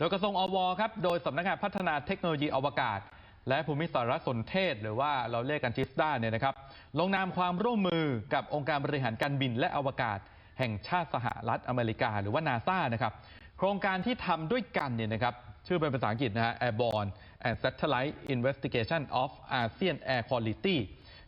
โดยกระทรวงอวครับโดยสำนักงานพัฒนาเทคโนโลยีอวกาศ และภูมิสารสนเทศ หรือว่าเราเรียกกันจิสดาเนี่ยนะครับลงนามความร่วมมือกับองค์การบริหารการบินและอวกาศ แห่งชาติสหรัฐอเมริกา หรือว่านาซานะครับโครงการที่ทำด้วยกันเนี่ยนะครับชื่อเป็นภาษาอังกฤษนะฮะ Airborne and Satellite Investigation of ASEAN Air Quality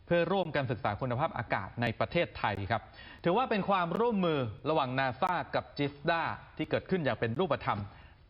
เพื่อร่วมกันศึกษาคุณภาพอากาศในประเทศไทยครับ ถือว่าเป็นความร่วมมือระหว่างนาซากับจิสดาที่เกิดขึ้นอย่างเป็นรูปธรรม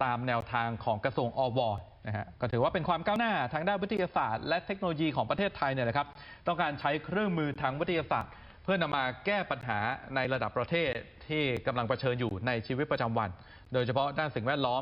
ตามแนวทางของกระทรวงอวนะฮะก็ถือว่าเป็นความก้าวหน้าทางด้านวิทยาศาสตร์ และเทคโนโลยีของประเทศไทยเนี่ยนะครับ ต้องการใช้เครื่องมือทางวิทยาศาสตร์ เพื่อนำมาแก้ปัญหาในระดับประเทศที่กำลังเผชิญอยู่ในชีวิตประจำวัน โดยเฉพาะด้านสิ่งแวดล้อม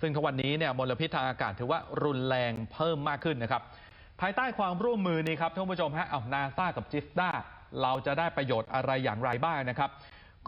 ซึ่งทุกวันนี้เนี่ยมลพิษทางอากาศถือว่ารุนแรงเพิ่มมากขึ้นนะครับภายใต้ความร่วมมือนี้ครับท่านผู้ชมฮะเอานาซากับจิสดาเราจะได้ประโยชน์อะไรอย่างไรบ้างนะครับ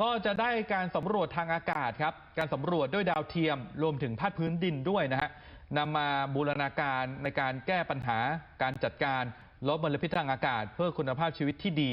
ก็จะได้การสำรวจทางอากาศครับ การสำรวจด้วยดาวเทียม รวมถึงภาคพื้นดินด้วยนะฮะนำมาบูรณาการในการแก้ปัญหาการจัดการลดมลพิษทางอากาศ เพื่อคุณภาพชีวิตที่ดี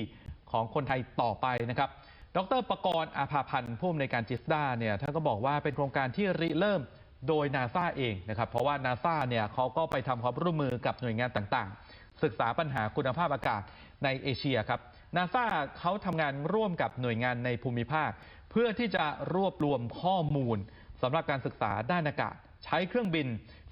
ของคนไทยต่อไปนะครับ ดรประกรณ์อาภาพันธ์ผู้อำนวยการจิสดาเนี่ยท่านก็บอกว่าเป็นโครงการที่ริเริ่ม โดยนาซาเองนะครับ เพราะว่านาซาเนี่ยเขาก็ไปทำความร่วมมือกับหน่วยงานต่างๆ ศึกษาปัญหาคุณภาพอากาศในเอเชียครับนาซาเขาทำงานร่วมกับหน่วยงานในภูมิภาค เพื่อที่จะรวบรวมข้อมูลสำหรับการศึกษาด้านอากาศ ใช้เครื่องบิน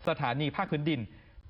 สถานีภาคพื้นดิน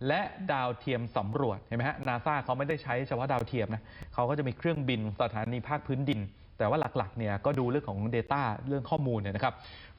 และดาวเทียมสำรวจเห็นไหมฮะนาซาเขาไม่ได้ใช้เฉพาะดาวเทียมนะเขาก็จะมีเครื่องบินสถานีภาคพื้นดิน แต่ว่าหลักๆเนี่ยก็ดูเรื่องของ Data เรื่องข้อมูลเนี่ยนะครับ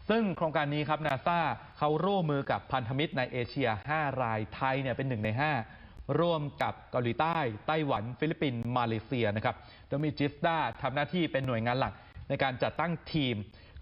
ซึ่งโครงการนี้ครับนาซาเขาร่วมมือกับพันธมิตรในเอเชีย 5 รายไทยเนี่ยเป็นหนึ่งใน 5 ร่วมกับเกาหลีใต้ ไต้หวัน ฟิลิปปินส์มาเลเซียนะครับโดยมีจิสดาทำหน้าที่เป็นหน่วยงานหลักในการจัดตั้งทีม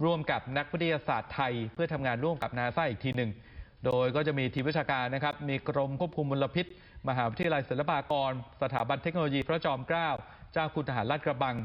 ร่วมกับนักวิทยาศาสตร์ไทย เพื่อทำงานร่วมกับนาซาอีกทีหนึ่งโดยก็จะมีทีมวิชาการนะครับ มีกรมควบคุมมลพิษ มหาวิทยาลัยศิลปากร สถาบันเทคโนโลยีพระจอมเกล้า เจ้าคุณทหารลาดกระบัง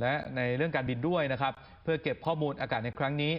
และในเรื่องการบินด้วยนะครับ เพื่อเก็บข้อมูลอากาศในครั้งนี้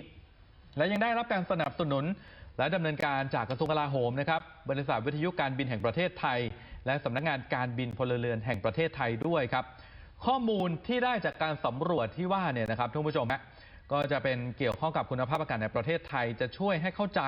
และยังได้รับการสนับสนุน และดำเนินการจากกระทรวงกลาโหมนะครับบริษัทวิทยุการบินแห่งประเทศไทย และสำนักงานการบินพลเรือนแห่งประเทศไทยด้วยครับ ข้อมูลที่ได้จากการสำรวจที่ว่าเนี่ยนะครับท่านผู้ชมฮะ ก็จะเป็นเกี่ยวข้องกับคุณภาพอากาศในประเทศไทยจะช่วยให้เข้าใจ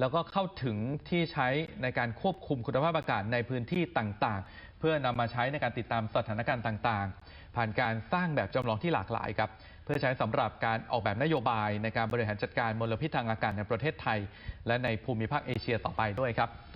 แล้วก็เข้าถึงที่ใช้ในการควบคุมคุณภาพอากาศในพื้นที่ต่างๆ เพื่อนำมาใช้ในการติดตามสถานการณ์ต่างๆ ผ่านการสร้างแบบจำลองที่หลากหลายครับเพื่อใช้สำหรับการออกแบบนโยบายในการบริหารจัดการมลพิษทางอากาศในประเทศไทย และในภูมิภาคเอเชียต่อไปด้วยครับ